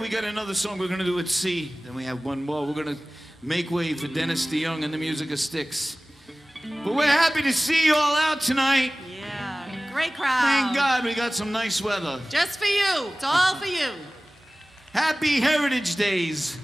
we got another song we're going to do at C. Then we have one more. We're going to make way for Dennis DeYoung and the music of Styx. But we're happy to see you all out tonight. Yeah, great crowd. Thank God we got some nice weather. Just for you. It's all for you. Happy Heritage Days.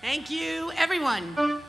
Thank you, everyone.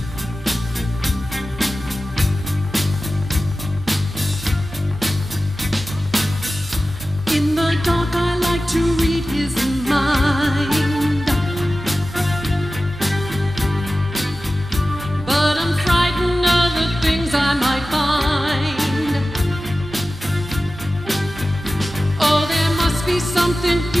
something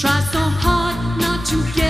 try so hard not to get.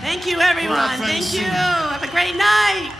Thank you, everyone. Thank you. Have a great night.